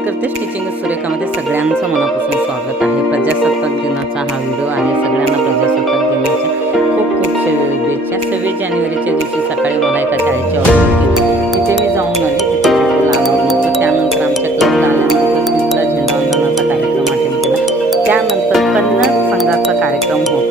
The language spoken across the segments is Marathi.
स्वागत करते स्टिचिंग सुरेखामध्ये सगळ्यांचं मनापासून स्वागत आहे. प्रजासत्ताक दिनाचा हा व्हिडिओ आहे. सगळ्यांना प्रजासत्ताक दिनाच्या खूप खूप शुभेच्छा. सव्वीस जानेवारीच्या दिवशी सकाळी मला एका शाळेची ऑर्डर होती तिथे मी जाऊन आले. तिथे आलो. नव्हतं त्यानंतर आमच्या क्लासला आल्यानंतर तिथला झेंडावंदनाचा कार्यक्रम अटेंड केला. त्यानंतर कन्नड संघाचा कार्यक्रम होता.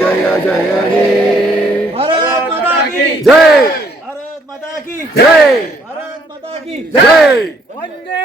జయ జయ హే భారత్ మాతా కి జై భారత్ మాతా కి జై భారత్ మాతా కి జై వందే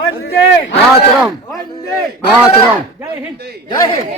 వందే మాతరం వందే మాతరం జై హింద్ జై హింద్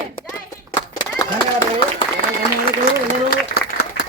ధన్యవాదాలు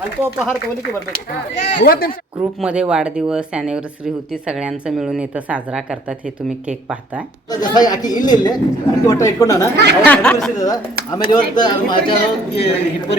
अल्पोपहार कवलिके ग्रुपमध्ये वाढदिवस अॅनिव्हर्सरी होती सगळ्यांचं मिळून इथं साजरा करतात हे तुम्ही केक पाहताय.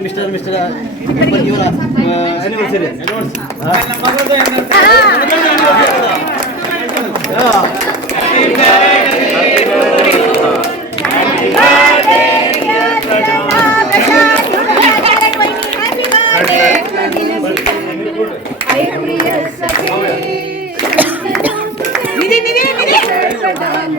मिस्टर मिस्टर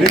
मी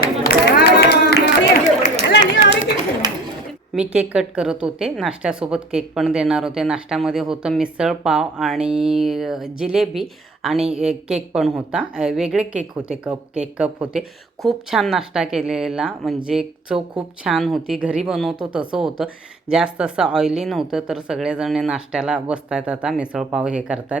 केक कट करत होते. नाश्त्यासोबत केक पण देणार होते. नाश्त्यामध्ये होतं मिसळ पाव आणि जिलेबी. आणि केक पण होता वेगळे केक होते कप केक कप होते खूप छान नाश्ता केलेला म्हणजे चव खूप छान होती घरी बनवतो तसं होतं जास्त असं ऑइली नव्हतं तर सगळेजण नाश्त्याला बसतायत आता मिसळपाव हे करतात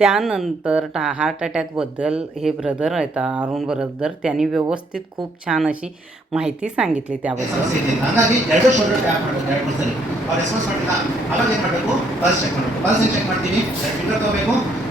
त्यानंतर टा हार्ट अटॅकबद्दल हे ब्रदर आहेत अरुण ब्रदर त्यांनी व्यवस्थित खूप छान अशी माहिती सांगितली त्याबद्दल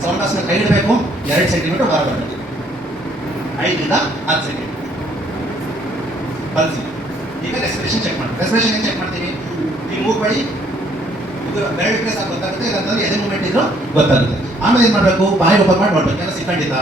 ಹಾಗಾಗಿ ಎರಡು ಶೋಲ್ಡರ್ ಟ್ಯಾಪ್ ಎರಡು ಸರಿ ಅವ್ರು ರೆಸ್ಪಾನ್ಸ್ ಮಾಡಿಲ್ಲ ಅವಾಗ ಏನು ಮಾಡಬೇಕು ಪಲ್ಸ್ ಚೆಕ್ ಮಾಡಬೇಕು ಪಲ್ಸ್ ಚೆಕ್ ಮಾಡ್ತೀವಿ ಎರಡು ಫಿಂಗರ್ ತಗೋಬೇಕು ಸೌಂಡ್ ಬಾಕ್ಸ್ನ ಕೈ ಎರಡು ಸೆಂಟಿಮೀಟರ್ ಹೊರ ಬರಬೇಕು. ಐದರಿಂದ ಹತ್ತು ಸೆಕೆಂಡ್ ಬಲ್ಸಿ ಈಗ ರೆಸ್ಪಿರೇಷನ್ ಚೆಕ್ ಮಾಡಿ ರೆಸ್ಪಿರೇಷನ್ ಏನು ಚೆಕ್ ಮಾಡ್ತೀನಿ? ಈ ಮೂಗ್ ಬಳಿ ಬೆರಳು ಪ್ಲೇಸ್ ಆಗಿ ಗೊತ್ತಾಗುತ್ತೆ? ಇಲ್ಲಾಂತಂದ್ರೆ ಎದೆ ಮೂಮೆಂಟ್ ಇದ್ರು ಗೊತ್ತಾಗುತ್ತೆ. ಆಮೇಲೆ ಏನು ಮಾಡಬೇಕು? ಬಾಯಿ ಓಪನ್ ಮಾಡಿ ನೋಡ್ಬೇಕು ಎಲ್ಲ ಸಿಕ್ಕಂಡಿದ್ದ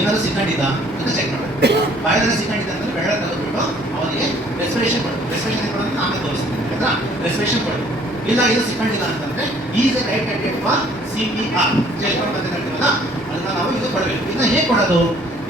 ಏನಾದ್ರು ಸಿಕ್ಕಂಡಿದ್ದ ಅಂತ ಚೆಕ್ ಮಾಡಬೇಕು. ಬಾಯದಲ್ಲಿ ಸಿಕ್ಕಂಡಿದ್ದ ಅಂದ್ರೆ ಬೆರಳ ತೆಗೆದುಬಿಟ್ಟು ಅವನಿಗೆ ರೆಸ್ಪಿರೇಷನ್ ಮಾಡಬೇಕು ರೆಸ್ಪಿರೇಷನ್ ಏನು ಮಾಡೋದು ಆಮೇಲೆ ತೋರಿಸ್ತೀನಿ. ಆಯ್ತಾ? ರೆಸ್ಪಿರೇಷನ್ ಕೊಡಬೇಕು. ಇಲ್ಲ, ಇದು ಸಿಕ್ಕಂಡಿಲ್ಲ ಅಂತಂದ್ರೆ is a right handed for C P R ಅದನ್ನ ನಾವು ಇದು ಕೊಡಬೇಕು. ಇದನ್ನ ಹೇಗೆ ಕೊಡೋದು?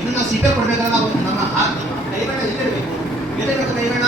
ಇದನ್ನ ಸಿಪೆ ಕೊಡ್ಬೇಕಾದ್ರೆ ನಾವು ನಮ್ಮ ಹಾತ್ ನಮ್ಮ ಕೈಗಳ ಇಲ್ಲಿರಬೇಕು ಎದೆಭಾಗದ ಕೈಗಳನ್ನ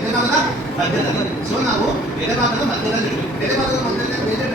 ಎದೆಭಾಗದ ಮಧ್ಯದಲ್ಲಿ. ಸೊ ನಾವು ಎದೆಭಾಗದ ಮಧ್ಯದಲ್ಲಿ ಇರಬೇಕು. ಎದೆಭಾಗದ ಮಧ್ಯದಲ್ಲಿ ಬೇರೆ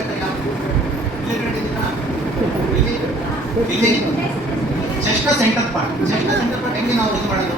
ಇಲ್ಲಿ? ಇಲ್ಲಿ. ಇಲ್ಲಿ. Chest centre part. Chest centre part ಹೆಂಗೆ ನಾವು ಇದು ಮಾಡೋದು?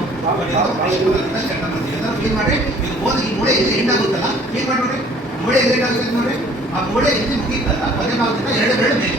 ಚೆಕ್ ಮಾಡ್ತೀವಿ ಅದನ್ನ ಕ್ಲೀನ್ ಮಾಡಿ ಹೋದ ಈ ಮೂಳೆ ಎಲ್ಲಿ ಎಂಡ್ ಆಗುತ್ತಲ್ಲ? ಕ್ಲೀನ್ ಮಾಡಿ ನೋಡ್ರಿ ಮೂಳೆ ಎಲ್ಲಿ ಎಂಡ್ ಆಗುತ್ತೆ ನೋಡ್ರಿ. ಆ ಗೋಡೆ ಎಲ್ಲಿ ಮುಗೀತಲ್ಲ, ಕೊನೆ ಭಾಗದಿಂದ ಎರಡು ಬೆಳೆ ಮೇಲೆ.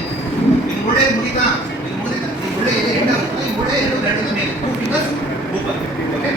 ಇದು ಗೋಡೆ ಮುಗೀತಾ ಇದು ಮುಗಿದ ಈ ಗೋಡೆ ಎಲ್ಲಿ ಎಂಡ್ ಆಗುತ್ತಲ್ಲ ಈ ಗೋಡೆ ಎರಡು ಬೆಳೆದ ಮೇಲೆ. Two fingers open okay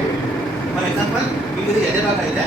for example ಇಲ್ಲಿ ಎದೆ ಭಾಗ ಇದೆ.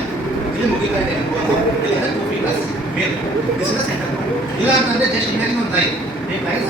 ಇಲ್ಲಿ ಮುಗಿತಾ ಇದೆ. ಟೂ ಫಿಂಗರ್ಸ್ ಮೇಲೆ. ಸೆಂಟರ್ ಇಲ್ಲ ಅಂತಂದ್ರೆ ಜಸ್ಟ್ ಹಿಂಗಾಗಿ ಒಂದು ಲೈನ್ ಈ ಲೈನ್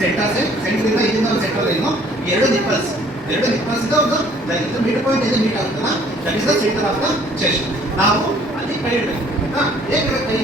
ಸೆಂಟರ್ ಸೆ ಸೆಂಟರ್ ಇಂದ ಇದರಿಂದ ಒಂದು ಸೆಂಟರ್ ಲೈನು ಎರಡು ನಿಪ್ಪಲ್ಸ್ ಎರಡು ನಿಪ್ಪಲ್ಸ್ ಒಂದು ಲೈನ್ ಇದು ಮಿಡ್ ಪಾಯಿಂಟ್ ಇದೆ ಮೀಟ್ ಆಗುತ್ತಲ್ಲ? That is the centre of the chest ನಾವು ಅಲ್ಲಿ ಕೈ ಇಡಬೇಕು. ಹಾ, ಹೇಗೆ ಕೈ?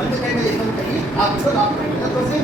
ಒಂದು ಕೈಗೆ ಇನ್ನೊಂದು ಕೈ ಹಾಕ್ಬಿಟ್ಟು ಲಾಕ್ ಮಾಡಬೇಕು ತೋರಿಸಿ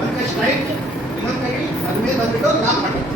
ಒಂದು ಕೈ ಸ್ಟ್ರೈಟ್ ಇನ್ನೊಂದು ಕೈ ಅದ್ರ ಮೇಲೆ ಬಂದ್ಬಿಟ್ಟು ಲಾಕ್ ಮಾಡಬೇಕು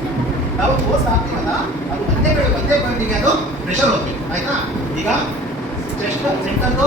ನಾವು ಫೋರ್ಸ್ ಹಾಕ್ತೀವಲ್ಲ ಅದು ಒಂದೇ ಕಡೆ ಒಂದೇ ಪಾಯಿಂಟಿಗೆ ಅದು ಪ್ರೆಷರ್ ಹೋಗ್ತೀವಿ ಆಯ್ತಾ? ಈಗ ಚೆಸ್ಟ್ ಸೆಂಟರ್ದು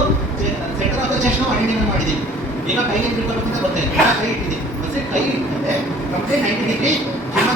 ಸೆಂಟರ್ ಆಫ್ ದ ಚೆಸ್ಟ್ ನಾವು ಐಡೆಂಟಿಫೈ ಮಾಡಿದ್ದೀವಿ. ಈಗ ಕೈಗೆ ತಿಳ್ಕೊಬೇಕು ಅಂತ ಈಗ ಕೈ ಇಟ್ಟಿದ್ದೀವಿ. ಮತ್ತೆ ಕೈ ಇಟ್ಟಂತೆ ಕಂಪ್ಲೀಟ್ ನೈಂಟಿ ಡಿಗ್ರಿ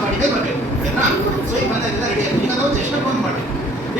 ಬಾಡಿಗೆ ಬರಬೇಕು. ಆಯ್ತಾ? ಸೊ ಈಗ ರೆಡಿ ಈಗ ನಾವು ಚೆಸ್ಟ್ ಬಂದ್ ಮಾಡಬೇಕು.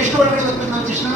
ಎಷ್ಟು ಒಳಗಡೆ ಹೋಗ್ಬೇಕು ನಾವು ಚೆಸ್ಟ್ನ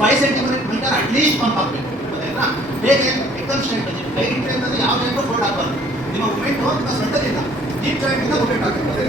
five centimetre metre at least pump ಹಾಕ್ಬೇಕು ಇಲ್ಲ. ಬೇಗ ಎಕ್ದಮ್ ನಿಮ್ಮ ನೀವು ಡೈರಿ ಟ್ರೈನ್ ಅಂದರೆ ಯಾವ ರೇಟು ಫೋಲ್ಡ್ ಆಗಬಾರ್ದು. ನಿಮ್ಮ ಮೂಮೆಂಟ್ ಅಂತ ಸಡ್ಡಲ್ ಇಲ್ಲ. ಡೀಪ್ ಜಾಯಿಂಟಿಂದ ಮೂಮೆಂಟ್ ಆಗ್ತದೆ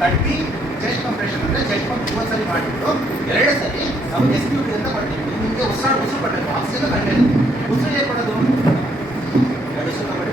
ತಟ್ಟಿ ಚೆಸ್ಟ್ ಕಂಪ್ರೆಷನ್ ಅಂದ್ರೆ ಚೆಸ್ಟ್ ಪಂಪ್ ಮೂವತ್ತು ಸರಿ ಮಾಡಿಬಿಟ್ಟು ಎರಡೇ ಸರಿ ನಾವು ಎಸ್ಕ್ಯೂಟಿ ಅಂತ ಮಾಡ್ತೀವಿ. ನಿಮಗೆ ಉಸಿರಾಡ ಉಸಿರು ಪಡಬೇಕು ಆಕ್ಸಿಜನ್ ಕಂಡೆ ಉಸಿರು ಏನು ಮಾಡೋದು ಎರಡು ಸಲ ಮಾಡಿ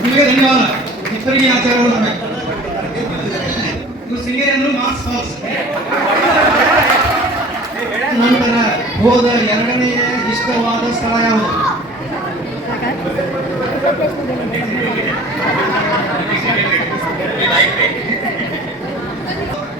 ನಿಮಗೆ ಧನ್ಯವಾದ ಇಬ್ಬರಿಗೆ ಆಚಾರಗಳು ನಮಗೆ ನೀವು ಸಿಂಗರ್ ಅಂದ್ರೆ ಮಾಸ್ ಫಾಲ್ಸ್ ನಂತರ ಹೋದ ಎರಡನೆಯ ಇಷ್ಟವಾದ ಸ್ಥಳ ಯಾವುದು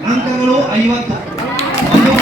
ಅಂಕಗಳು ಐವತ್ತು. ಒಂದು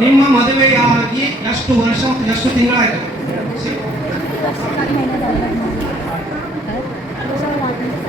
ನಿಮ್ಮ ಮದುವೆಯಾಗಿ ಎಷ್ಟು ವರ್ಷ ಎಷ್ಟು ತಿಂಗಳಾಯ್ತು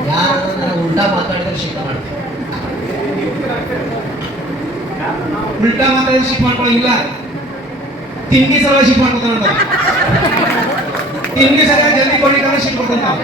ಯಾರು ಉಲ್ಟಾ ಮಾತಾಡಿದ್ರೆ ಶಿಫ್ಟ್ ಮಾಡ್ತೀನಿ ಉಲ್ಟಾ ಮಾತಾಡಿದ್ರೆ ಶಿಫ್ಟ್ ಮಾಡ್ಕೊಳ್ಳಿಲ್ಲ ತಿಂಡಿ ಸಲ ಶಿಫ್ಟ್ ಮಾಡ್ಕೊತಾನ ತಿಂಡಿ ಸಲ ಜಲ್ದಿ ಕೊಡ್ಲಿಕ್ಕೆ ಶಿಫ್ಟ್ ಕೊಡ್ತಾನ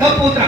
ತಪ್ಪು ಉತ್ತರ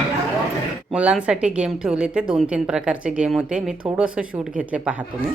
मुलांसाठी गेम ठेवले ते दोन तीन प्रकारचे गेम होते. मी थोडंसं शूट घेतले पहा तुम्ही.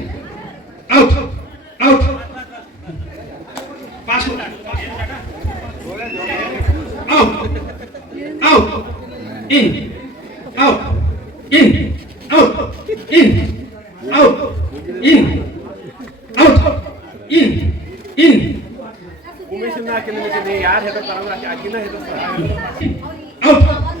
아웃.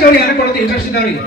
ನೆಕ್ಸ್ಟ್ ಅವ್ರಿಗೆ ಯಾರು ಕೊಡುತ್ತೆ ಇಂಟ್ರೆಸ್ಟ್ ಇದ್ದವ್ರಿಗೆ.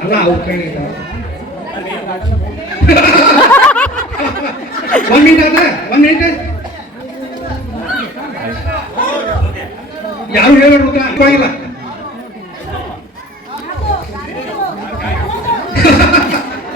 ಅಲ್ಲ ಅವ್ರ ಕಡೆ ಒಂದ್ ಮಿನಿಟ್ ಆದ್ರೆ ಒಂದ್ ಮಿನಿಟ್ ಯಾರು ಹೇಳೋರು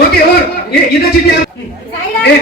ಓಕೆ ಓರ್ ಇದ ಚಿಟ್ಟಿ ಯಾರು? ಏ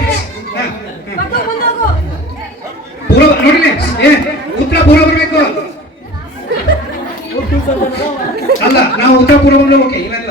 ಪುರವನ್ನು ಓಕೆ ಇವೆಲ್ಲ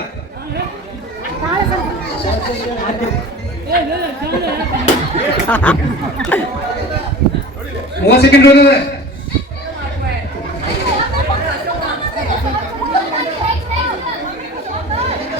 ಮೂವತ್ತು ಸೆಕೆಂಡ್ ಹೋಗಿದೆ.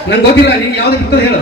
ನಂಗೆ ಗೊತ್ತಿಲ್ಲ ನೀನು ಯಾವ್ದು ಇರ್ತದೆ ಹೇಳು.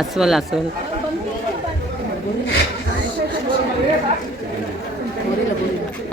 ಅಸ್ವಲ್ ಅಸ್ವಲ್.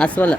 ಅಸ್ವಲ್.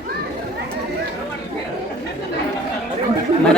ಮರ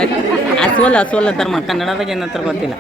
ಅಸ್ವಲ್ ಅಸ್ವಲ್ ಅಂತಾರೆ ಕನ್ನಡದಾಗ ಏನಂತಾರೆ ಗೊತ್ತಿಲ್ಲ.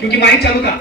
क्योंकि माइक चालू था।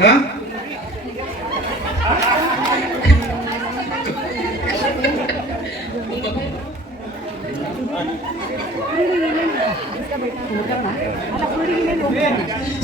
हाँ?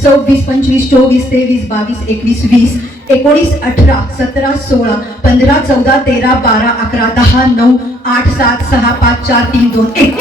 सव्वीस पंचवीस चोवीस तेवीस बावीस एकवीस वीस एकोणीस अठरा सतरा सोळा पंधरा चौदा तेरा बारा अकरा दहा नऊ आठ सात सहा पाच चार तीन दोन एक.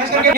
को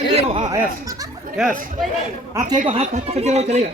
ही को हाँ यस आप चाहे तो हाथ हाथ पकड़ के रहो चलेगा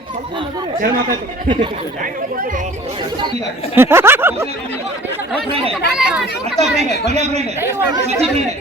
चल माता को है अच्छा फ्रेंड है बढ़िया फ्रेंड है सच्ची फ्रेंड है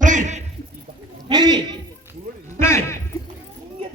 friend enemy friend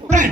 friend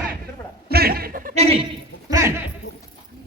friend enemy friend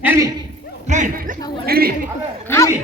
enemy friend enemy enemy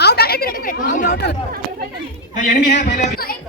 out एक मिनट एक मिनट आउट आउट एनवी है पहले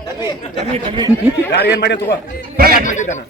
एनवी एनवी यार ये मटे तुको फ्रेंड मटे देना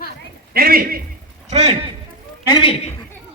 enemy friend enemy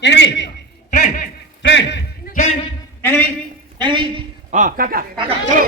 enemy friend friend friend enemy enemy हां काका काका चलो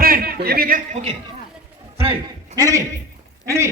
फ्रेंड ये भी क्या okay friend enemy enemy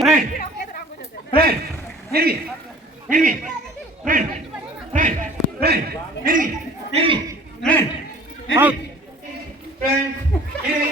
friend friend enemy enemy friend enemy friend enemy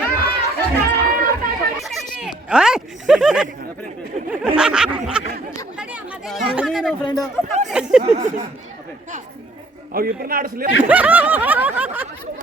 ಅವ್ ಇಬ್ಬರನ್ನ ಆಡಿಸ್ಲಿ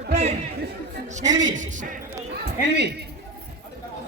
Friend. Enemy.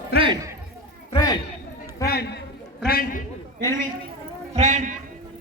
Friend friend friend friend enemy friend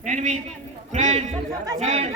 enemy friend friend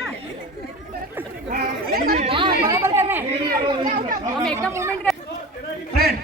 friend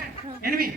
enemy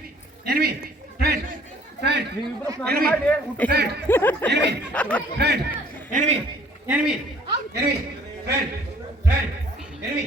enemy friend friend enemy friend enemy friend enemy enemy enemy friend friend enemy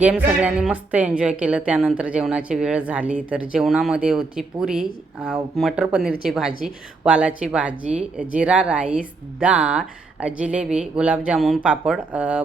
game. सगळ्यांनी मस्त एन्जॉय केलं. त्यानंतर जेवणाची वेळ झाली. तर जेवणामध्ये होती पुरी मटर पनीरची भाजी वालाची भाजी जिरा राईस डाळ जिलेबी गुलाबजामुन पापड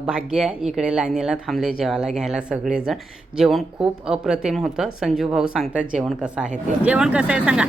भाग्य इकडे लाईनीला थांबले जेवायला घ्यायला सगळेजण. जेवण खूप अप्रतिम होतं. संजू भाऊ सांगतात जेवण कसं आहे ते. जेवण कसं आहे सांगा.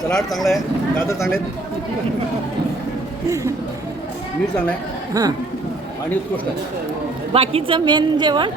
सलाड चांगला आहे गाजर चांगले मीठ चांगलं आहे. हां. आणि उत्कृष्ट बाकीचं मेन जेवण?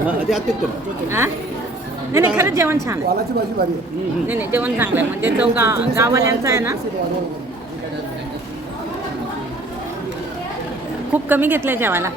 हा, हां नाही नाही खरंच जेवण छान आहे. नाही नाही जेवण चांगलं आहे. म्हणजे जो गा गाववाल्यांचा आहे ना खूप कमी घेतलंय जेवायला.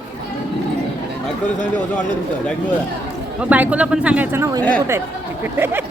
मग बायकोला पण सांगायचं ना वहिनी कुठे आहेत?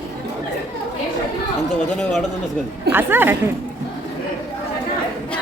असं आहे.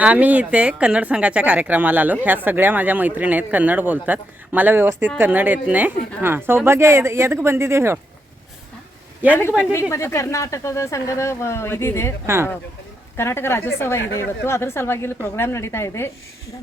आम्ही इथे कन्नड संघाच्या कार्यक्रमाला आलो ह्या सगळ्या माझ्या मैत्रिणी आहेत कन्नड बोलतात मला व्यवस्थित कन्नड येत नाही ಹಾಂ ಸೌಭಾಗ್ಯ ಎದ್- ಎದಕ್ಕೆ ಬಂದಿದ್ದೀವಿ ಹೇಳು ಎದಕ್ಕೆ ಬಂದಿದ್ದೀವಿ ಮತ್ತೆ ಕರ್ನಾಟಕದ ಸಂಘದ ವ- ಇದಿದೆ ಹಾ. ಕರ್ನಾಟಕ ರಾಜ್ಯೋತ್ಸವ ಇದೆ ಇವತ್ತು ಅದರ ಸಲುವಾಗಿ ಇಲ್ಲಿ ಪ್ರೋಗ್ರಾಮ್ ನಡೀತಾ ಇದೆ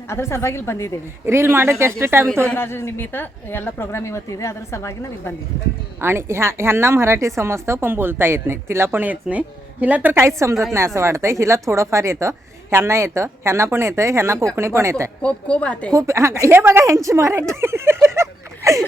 ಅದರ ಸಲುವಾಗಿ ಇಲ್ಲಿ ಬಂದಿದ್ದೇವೆ ರೀಲ್ ಮಾಡೋಕ್ಕೆ ಎಷ್ಟು ಟೈಮ್ ತೋ ರಾಜ್ಯ ನಿಮಿತ್ತ ಎಲ್ಲ ಪ್ರೋಗ್ರಾಮ್ ಇವತ್ತಿದೆ ಅದರ ಸಲುವಾಗಿ ನಾವು ಇಲ್ಲಿ ಬಂದಿದ್ದೇವೆ आणि ह्या ह्यांना मराठी समजतं पण बोलता येत नाही तिला पण येत नाही हिला तर काहीच समजत नाही असं वाटतंय हिला थोडंफार येतं ह्यांना येतं ह्यांना पण येतं ह्यांना कोकणी पण येतं खूप खूप आते खूप हा, हे बघा ह्यांची मराठी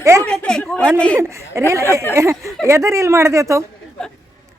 ಏ, ಒಂದ್ ಮಿನಿಟ್ ರೀಲ್ ಎದು ರೀಲ್ ಮಾಡಿದೆ ತೋ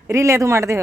ರೀಲ್ ಎದು ಮಾಡಿದೆ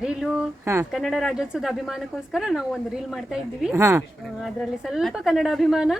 ರೀಲು ಹಾಂ ಕನ್ನಡ ರಾಜ್ಯೋತ್ಸವದ ಅಭಿಮಾನಕ್ಕೋಸ್ಕರ ನಾವು ಒಂದು ರೀಲ್ ಮಾಡ್ತಾ ಇದ್ದೀವಿ ಹಾಂ ಅದರಲ್ಲಿ ಸ್ವಲ್ಪ ಕನ್ನಡ ಅಭಿಮಾನ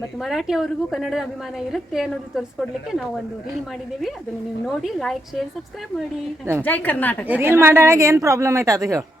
ಮತ್ತು ಮರಾಠಿಯವರಿಗೂ ಕನ್ನಡದ ಅಭಿಮಾನ ಇರುತ್ತೆ ಅನ್ನೋದು ತೋರಿಸ್ಕೊಡ್ಲಿಕ್ಕೆ ನಾವು ಒಂದು ರೀಲ್ ಮಾಡಿದ್ದೀವಿ ಅದನ್ನು ನೀವು ನೋಡಿ ಲೈಕ್ ಶೇರ್ ಸಬ್ಸ್ಕ್ರೈಬ್ ಮಾಡಿ ಜೈ ಕರ್ನಾಟಕ ರೀಲ್ ಮಾಡಾಗ ಏನು ಪ್ರಾಬ್ಲಮ್ ಐತೆ ಅದು ಹೇಳು ಹೇಳಲ್ಲ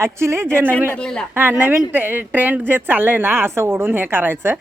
ऍक्च्युली जे नवीन हा नवीन ट्रेंड जे चाललंय ना असं ओढून हे करायचं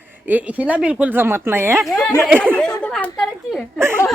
हिला बिलकुल जमत नाहीये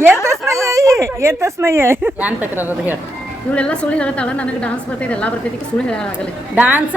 येतच नाहीये येतच नाहीये ಇವಳೆಲ್ಲ ಸುಳ್ಳು ಹೇಳ್ತಾಳ ನನಗೆ ಡಾನ್ಸ್ ಬರ್ತೈತೆ ಎಲ್ಲ ಬರ್ತೈತಿ ಸುಳ್ಳು ಹೇಳಾಗಲ್ಲ ಡಾನ್ಸ್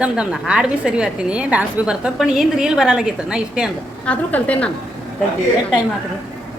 ದಮ್ ದಮ್ ನಾ ಹಾಡ್ ಬಿ ಸರಿ ಹೇಳ್ತೀನಿ ಡಾನ್ಸ್ ಬಿ ಬರ್ತದ ಪಣ ಏನು ರೀಲ್ ಬರಲಾಗಿತ್ತು ನಾ ಇಷ್ಟೇ ಅಂದ ಆದ್ರೂ ಕಲ್ತೇನೆ ನಾನು ಟೈಮ್ ಆತು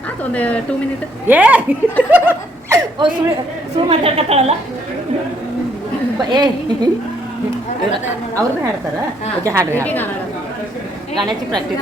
ಆತು ಒಂದು ಟೂ ಮಿನಿಟ್ ಏ ಓ ಸುಳ್ಳು ಸುಳ್ಳು ಮಾತಾಡ್ಕತ್ತಾಳಲ್ಲ ಬ- ಏ ಅವ್ರದ್ದು ಹಾಡ್ತಾರ ಓಕೆ ಹಾಡ್ರಿ ಹಾಡು. गाण्याची प्रॅक्टिस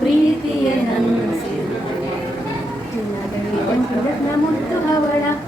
ಪ್ರೀತಿಯ ಮುತ್ತು ಹವಳ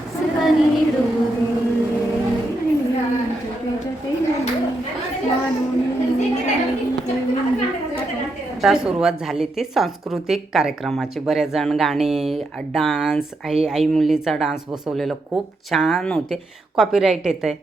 ಸುಖ ನೀಡುವುದೇ आता सुरुवात झाली ती सांस्कृतिक कार्यक्रमाची. बरेच जण गाणे डान्स आई आई मुलीचा डान्स बसवलेलं खूप छान होते. कॉपीराईट येतं आहे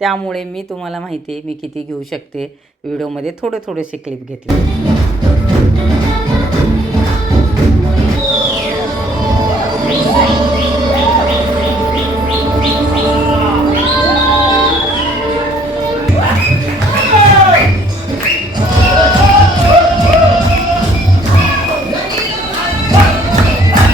त्यामुळे मी तुम्हाला माहिती आहे मी किती घेऊ शकते. व्हिडिओमध्ये थोडे थोडेसे क्लिप घेतले.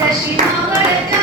ശശിമകളെ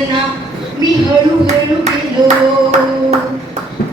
बापूसना मी हळूहळू गेलो.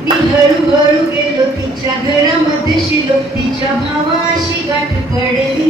मी हळूहळू गेलो तिच्या घरामध्ये शिलो तिच्या भावाशी गाठ पडली.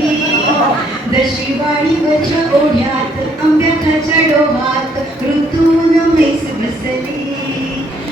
जशी वाडीवरच्या ओढ्यात आंब्याखाच्या डोहात ऋतून म्हैस बसली.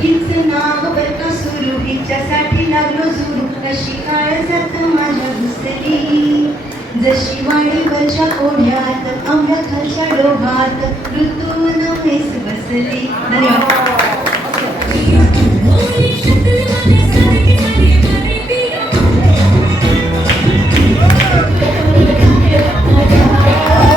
हिच नाव बर का सुरू हिच्यासाठी लागलो सुरू अशी काळ जात माझ्या घुसली. जशी वाडीवरच्या ओढ्यात आंब्याखाच्या डोहात ऋतून म्हैस बसली धन्यवाद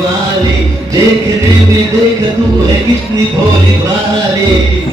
वाले देखने में देख तू है कितनी भोली वाले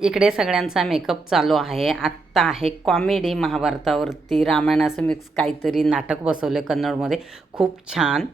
इकडे सगळ्यांचा मेकअप चालू आहे. आत्ता आहे कॉमेडी महाभारतावरती. रामायणाचं मिक्स काहीतरी नाटक बसवलं कन्नडमध्ये. खूप छान.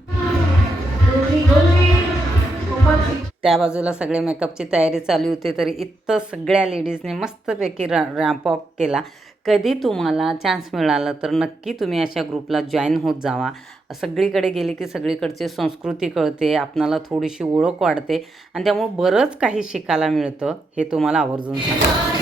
त्या बाजूला सगळे मेकअपची तयारी चालू होती तरी इथं सगळ्या लेडीजने मस्तपैकी रा रॅम्प केला. कधी तुम्हाला चान्स मिळाला तर नक्की तुम्ही अशा ग्रुपला जॉईन होत जावा. सगळीकडे गेले की सगळीकडची संस्कृती कळते आपणाला थोडीशी ओळख वाढते आणि त्यामुळे बरंच काही शिकायला मिळतं हे तुम्हाला आवर्जून सांगा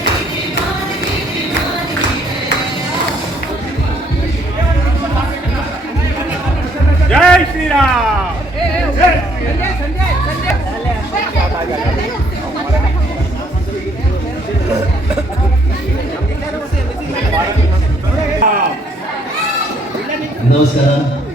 नमस्कार.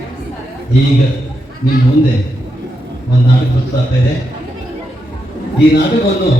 ಈಗ ನಿಮ್ಮ ಮುಂದೆ ಒಂದು ನಾಟಕ ಪ್ರಸ್ತಾಪ ಇದೆ. ಈ ನಾಟಕವನ್ನು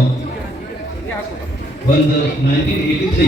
ಒಂದು nineteen eighty three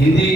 Hindi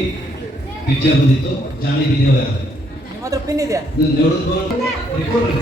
picture ಬಂದಿತ್ತು. ಜಾನಿ ಬಿದೇವರ ನೋಡೋದು ರಿಪೋರ್ಟರ್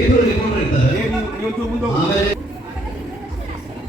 ಏನು ರಿಪೋರ್ಟರ್ ಇರ್ತಾರೆ ಆಮೇಲೆ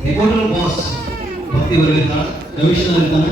ರಿಪೋರ್ಟರ್ ಬಾಸ್ ಭಕ್ತಿ ಬರ್ಬೇಕಾ? ಕಮಿಷನರ್ ಇರ್ತಾನೆ.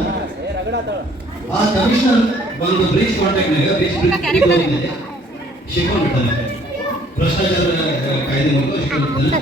ಆ ಕಮಿಷನರ್ ಒಂದು ಬ್ರೀಚ್ ಕಾಂಟ್ಯಾಕ್ಟ್ನಾಗ ಬ್ರೀಚ್ ಶಿಕ್ಕೊಂಡಿರ್ತಾನೆ ಭ್ರಷ್ಟಾಚಾರ ಕಾಯ್ದೆ ಮೂಲಕ ಶಿಕ್ಕೊಂಡಿರ್ತಾನೆ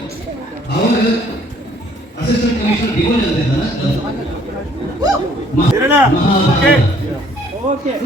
ಅವಾಗ ಅಸಿಸ್ಟೆಂಟ್ ಕಮಿಷನರ್ ಡಿವೋಜ್ ಅಂತ ಇದ್ದಾನೆ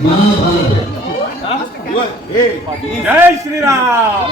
ಮಹಾಭಾರತ ಜಯ ಶ್ರೀರಾಮ್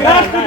ರಾಷ್ಟ್ರ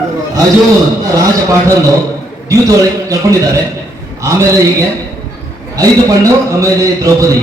महाराज राष्ट्र की महाराज की ಅರ್ಜುನ್ ರಾಜ ಪಾಠವನ್ನು ದ್ಯೂತ್ ಒಳಗೆ ಕಳ್ಕೊಂಡಿದ್ದಾರೆ ಆಮೇಲೆ ಹೀಗೆ ಐದು ಪಂಡು ಆಮೇಲೆ ದ್ರೌಪದಿ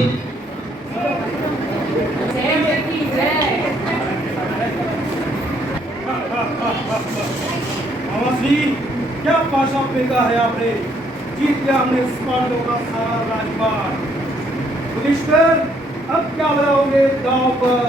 जी क्या पाशा फेंका है आपने जीत लिया हमने इस पांडवों का सारा राजपाट युधिष्ठिर अब क्या बनाओगे दाव पर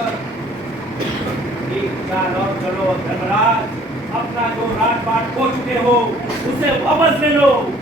एक चाल और चलो धर्मराज अपना जो रात खो चुके हो, उसे वापस ले लो।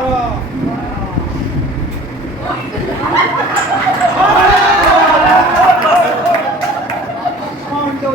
लगाओ। हाँ, तो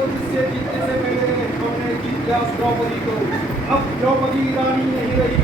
द्रौपदी को। अब द्रौपदी रानी नहीं रही।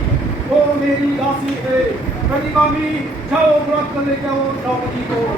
वो मेरी दासी है। प्रतिगामी जाओ व्रत लेकर वो द्रौपदी को।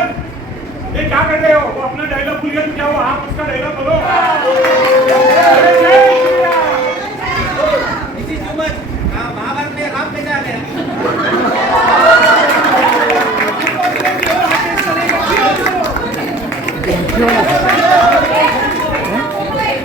ये क्या कर रहे हो? वो अपना डायलॉग भूल गया तो क्या हुआ? आप उसका डायलॉग बोलो।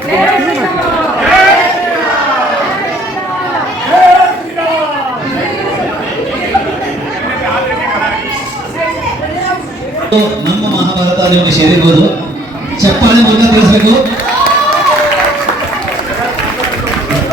जय श्री राम। ನಮ್ಮ ಮಹಾಭಾರತ ನಿಮಗೆ ಸೇರಿರ್ಬೋದು ಚಪ್ಪಾಳೆ ಮೂಲಕ ತಿಳಿಸ್ಬೇಕು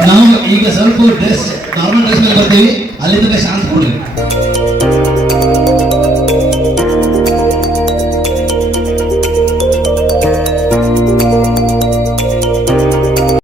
ನಾವು ಈಗ ಸ್ವಲ್ಪ ಡ್ರೆಸ್ ನಾರ್ಮಲ್ ಡ್ರೆಸ್ ಮೇಲೆ ಬರ್ತೀವಿ ಅಲ್ಲಿ ತನಕ ಶಾಂತ ಕೊಡ್ರಿ